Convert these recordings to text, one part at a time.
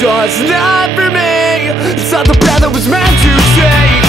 just not for me. It's not the path I was meant to take.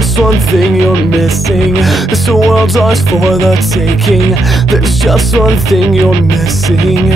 Just one thing you're missing. This world's ours for the taking. There's just one thing you're missing.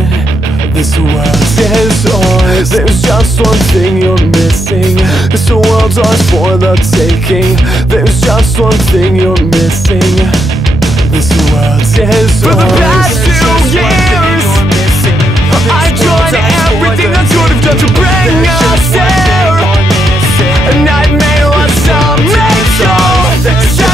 This world is ours There's just one thing you're missing. This world's ours for the taking. There's just one thing you're missing